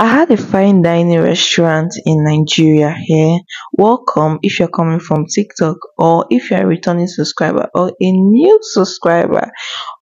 I had a fine dining restaurant in Nigeria here. Welcome if you're coming from TikTok or if you're a returning subscriber or a new subscriber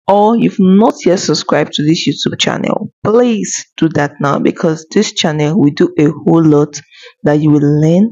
or you've not yet subscribed to this YouTube channel. Please do that now because this channel will do a whole lot that you will learn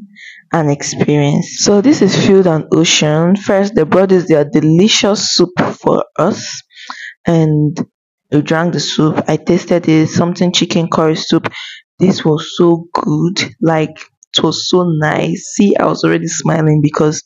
and experience. So this is Field and Ocean. First, they brought us their delicious soup for us and we drank the soup. I tasted it, something chicken curry soup. This was so good. Like it was so nice. See, I was already smiling because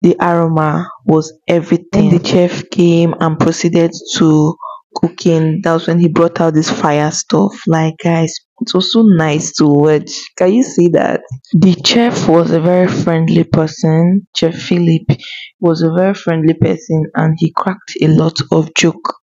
the aroma was everything. Then the chef came and proceeded to cooking. That was when he brought out this fire stuff. Like guys, it was so nice to watch. Can you see that? The chef was a very friendly person. Chef Philip was a very friendly person and he cracked a lot of joke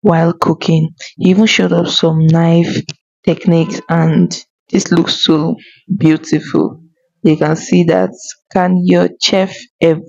while cooking. He even showed up some knife techniques and this looks so beautiful. You can see that. Can your chef ever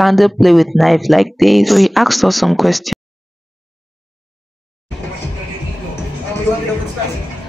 can they play with knife like this? So he asked us some questions.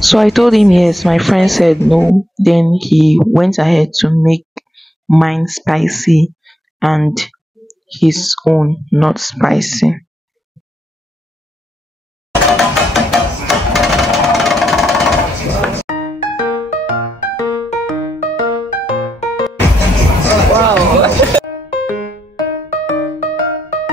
So I told him yes. My friend said no. Then he went ahead to make mine spicy and his own not spicy.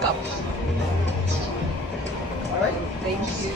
Cup. Alright, thank you.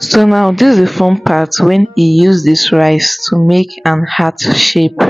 So now this is the fun part when he used this rice to make an heart shape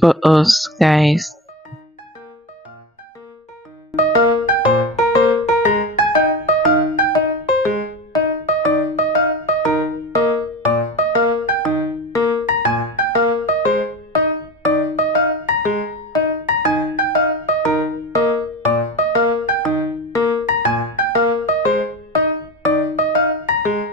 for us guys.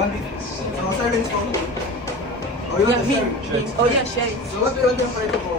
Oh, Yeah, me. me. Oh yeah, share it. So, what do you want them for?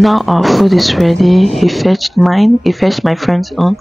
Now our food is ready. He fetched mine, he fetched my friend's own,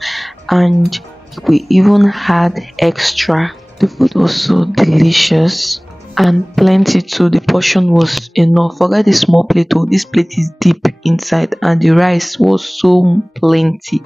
and we even had extra. The food was so delicious and plenty too. The portion was enough. Forget the small plate, oh, this plate is deep inside, and the rice was so plenty.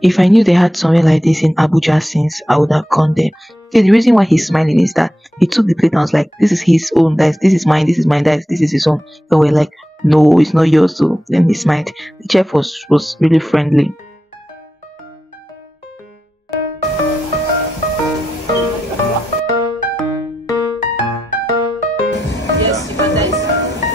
If I knew they had something like this in Abuja since, I would have gone there. Okay, the reason why he's smiling is that he took the plate and was like, This is his own, guys, this is mine, this is mine, guys, this is his own. So we're like, No, it's not yours, so then he smiled. The chef was was really friendly.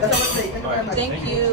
Thank you. Thank you.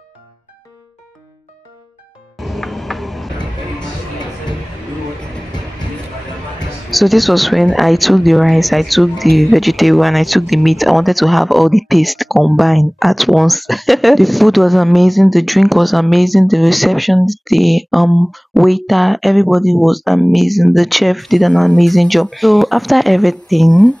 So this was when I took the rice, I took the vegetable, and I took the meat. I wanted to have all the taste combined at once. the food was amazing, the drink was amazing, the reception, the um waiter, everybody was amazing. The chef did an amazing job. So after everything,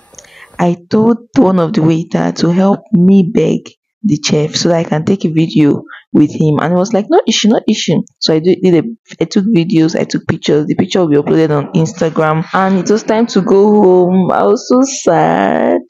I told one of the waiter to help me beg the chef so that I can take a video with him. And it was like, no issue, no issue. So I did, a, I took videos, I took pictures. The picture will be uploaded on Instagram. And it was time to go home. I was so sad.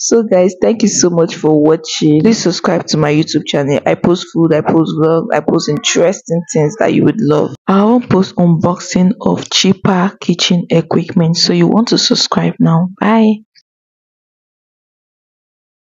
So guys, thank you so much for watching. Please subscribe to my YouTube channel. I post food, I post vlog, I post interesting things that you would love. I won't post unboxing of cheaper kitchen equipment. So you want to subscribe now. Bye.